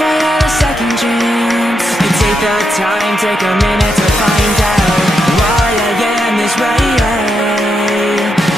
if I a second chance. I take the time, take a minute to find out Why I am this way.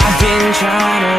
I've been trying to